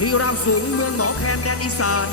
ที่ร่างสูงเมืองหมอแคนแดนอีสาน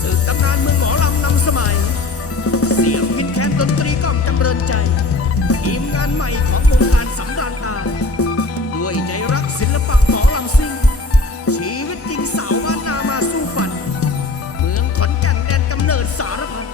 สืบตำนานเมืองหมอลำนำสมัย เสียงพินแคนดนตรีก้องจำเริญใจ ทีมงานใหม่ของวงการสำราญตา ด้วยใจรักศิลปะหมอลำซิ่ง ชีวิตจริงสาวบ้านนามาสู้ฝัน เมืองขอนแก่นแดนกำเนิดสารพัน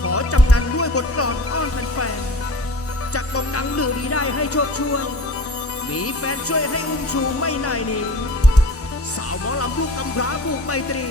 ขอจำนันด้วยบทกลอนอ้อนแฟนๆจากตรงดังหรือดีได้ให้โชคช่วย มีแฟนช่วยให้อุ้มชูไม่นายนี้ หมอลำลูกกำพร้าบุกไมตรี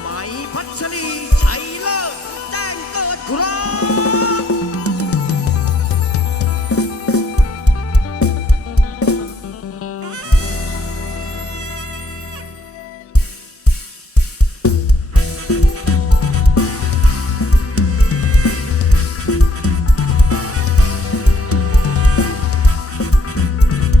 ไหมพัชรีชัยเลิศแจ้งเกิดครับ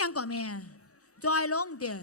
ยังก่อนแม่ จอยลงเดี๋ยว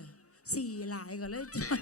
สี่หลายก็เลยจอย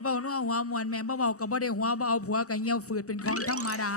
เบาหนัวหัวมวนแม่เบาๆกับบ่ได้หัวเบเอาผัวกับเหี่ยวฝืดเป็นของธรรมดา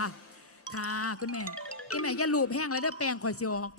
ค่ะคุณแม่ที่แม่อย่าลูบแห้งเลยเด้อแป้งข่อยสิออก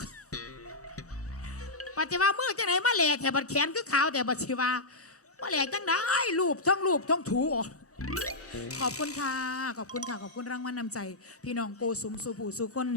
ปัจจุบันมือจะไหนมาแหลกแถบัดแขนคือขาวแต่บัดชิวามาแหลกจังได้รูปทั้งรูปทั้งถูออก ขอบคุณค่ะ ขอบคุณค่ะ ขอบคุณรางวัลนำใจ พี่น้องโกสุมสุผูสุคน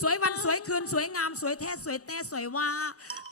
สวยวันสวยคืนสวยงามสวยแท้สวยแต่สวยว่า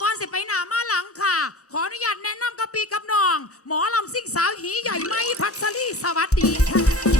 ก่อนสิไปหนามาหลังค่ะ ขออนุญาตแนะนำกะปีกับน้อง หมอลำซิ่งสาวหีใหญ่ไม่พัชรีสวัสดีค่ะ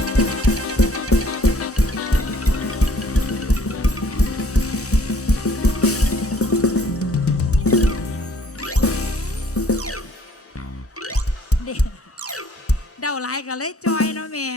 หลายก็เลยจอยเนาะแม่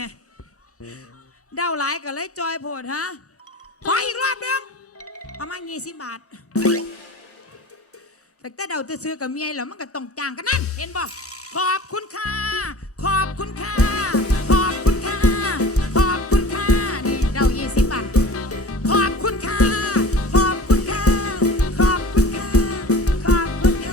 เดาหลายก็เลยจอยโพดฮะขออีกรอบหนึงประมาณยี่สิบบาทแต่แต่เดาจะซื้อกับเมียแล้วมันก็ต้องจ้างกันนั่นเห็นบ่ขอบคุณค่ะขอบคุณค่ะ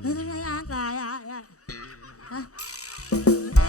เฮ้ยยังยังกะยังยังฮะ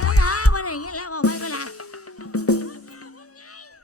เอ้ยยังวันอย่างงี้แล้วบอกไว้ก็ละ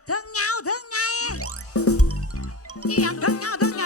ถึงเงาถึงไงที่ยังถึงเงาถึงไง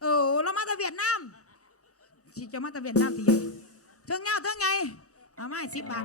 โอ้เรามาจากเวียดนามที่จะมาจากเวียดนามที่ใหญ่ถึงเงาถึงไงเอาไมาสิบบาท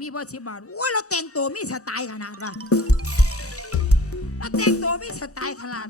มีบ่สิบบาทโอ้ยเราแต่งตัวมีสไตล์ขนาดว่ะแล้วแต่งตัวมีสไตล์ขนาด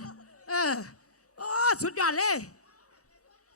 เออ สุดยอดเลย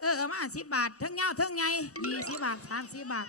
เออเอามาสิบบาททั้งเงาทั้งไงยี่สิบบาทสามสิบบาท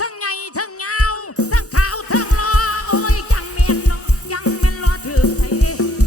ทั้งไงทั้งเงาทั้งขาวทั้งรอโอ้ยยังเมนนอยังเมนรอถือไอ้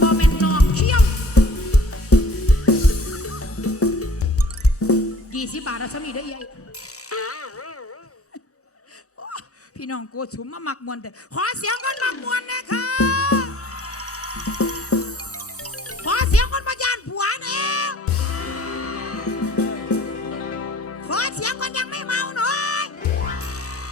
บ่เมนนอกเขี้ยวยี่สิบบาทเราสมีได้ยัยพี่น้องโกสุมมามักมวนแต่ขอเสียงกันมักมวนนะคะ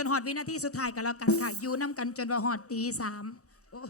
จนหอดวินาทีสุดท้ายกันแล้วกันค่ะอยู่น้ำกันจนว่าหอดตีสามโอ้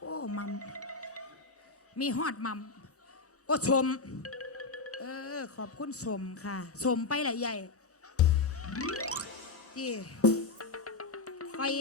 โอ้มัมมีหอดมัมโอ้ชม เออ ขอบคุณสมค่ะสมไปหลายใหญ่จีคอย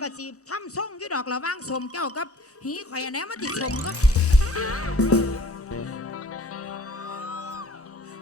กระจีทำส่งยู่ดอกระว่างสมเจ้ากับหีข่อยอันไหนมาติดสมก็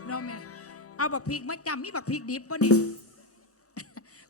น้องแม่เอาบักพริกมาจำมีบักพริกดิบปะนี่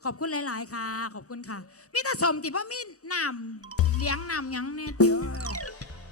ขอบคุณหลาย ๆ ค่ะ ขอบคุณค่ะ มีแต่สมจิบ่มีน้ำเลี้ยงน้ำหยังเนี่ยเดี๋ยว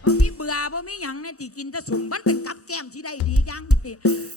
บ่มีเบื่อบ่มีหยังเนี่ยที่กินแต่สมมันเป็นกับแก้มที่ได้ดีอยังดี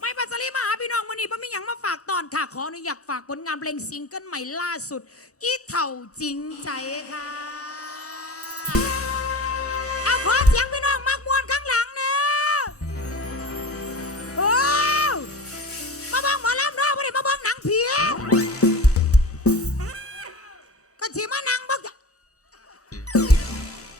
ไม่ปัสสลีมาหาพี่น้องวันนี้บ่มีหยังมาฝากตอนค่ะ ขออนุญาตฝากผลงานเพลงซิงเกิลใหม่ล่าสุด อีเท่าจริงใจค่ะ เอาขอเสียงพี่น้องมา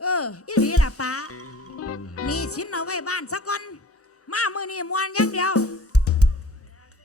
เอออีหลีล่ะป้านี่ชิ้นเอาไว้บ้านสักคนมามือนี่มวนอย่างเดียว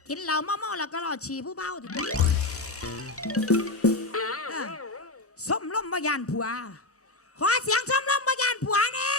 กินเหล้าเมาๆแล้วก็รอฉี่ผู้เบาดิเออส้มล้มบยานผัว ขอเสียงส้มล้มบยานผัวเนี่ย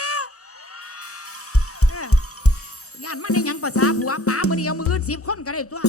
ยานมันในยังภาษาผัวป๋ามือเดียวมือสิบคนก็ได้ตัว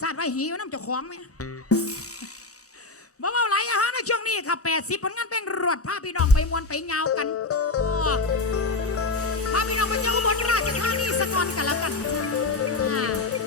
สาดไว้หีไว้น้ำจ้าของไหม บ่เมาไหลอะฮะในช่วงนี้ค่ะแปดสิบผลงานเพลงรวดพาพี่น้องไปมวนไปเงากันตัวพาพี่น้องไปเจ้าอุบลราชธานีสะกอนกันแล้วกันจ้า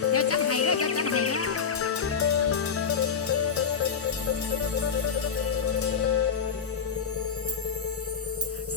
เดี๋ยวจัดให้เด้อจัดจัดให้เด้อ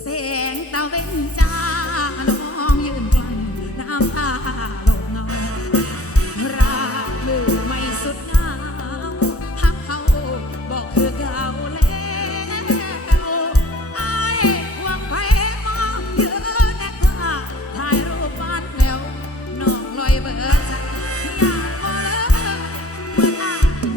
แสงตะเวนจ้า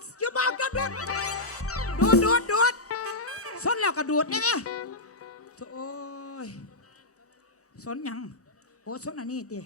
อ้เคียสเคียสอย่าบอกกันดูดดูดดูดดูดสนแล้วก็ดูดนี่ไงโอ้ยสนยังโอ้สนอันนี้ตี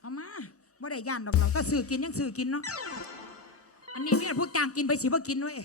เอามาบ่ได้ย่านดอกเราถ้าซื้อกินยังซื้อกินเนาะอันนี้พี่พูดจางกินไปสิบ่กินเว้ย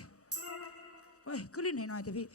เฮ้ยขึ้นลิ้นให้หน่อยเถอะพี่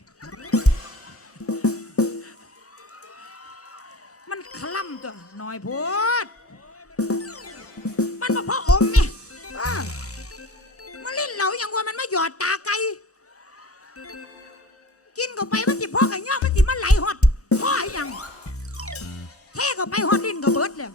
มันคล่ำตัวหน่อยโพดมันมาเพราะอมเนี่ยเออม เล่นเหล่าอย่างว่ามันมาหยอดตาไก่กินเข้าไปมันสิพ่อกับย่อมันสิมันไหลหอดพ่ออีหยังเทเข้าไปหอดดินก็เบิดเลย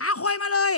ตาคอยมาเลย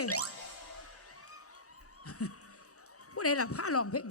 ผู้ใดล่ะผ้าลองเพ่ง